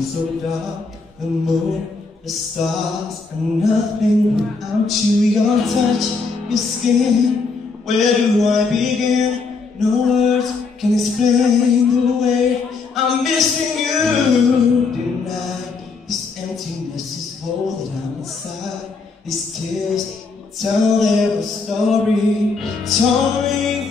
so dark. The moon, the stars, and nothing without you. Your touch, your skin. Where do I begin? No words can explain the way I'm missing you. Tonight, this emptiness is all that I'm inside. These tears tell their story. Told me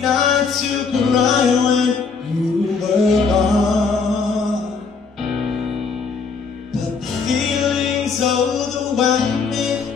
not to cry when you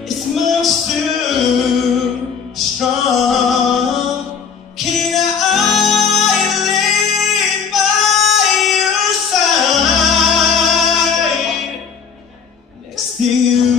It's much too strong. Can I live by your side next to you?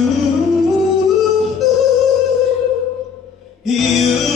You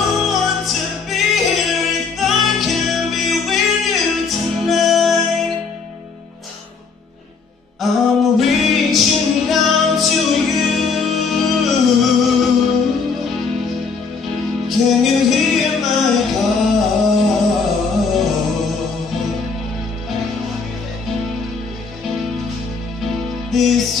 This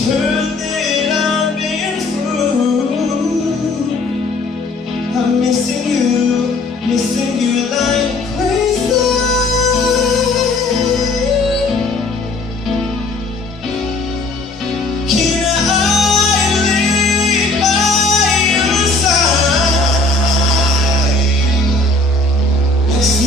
that I've been through. I'm missing you,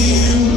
You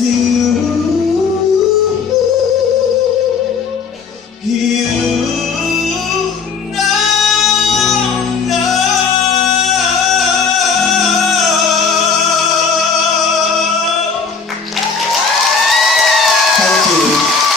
you? You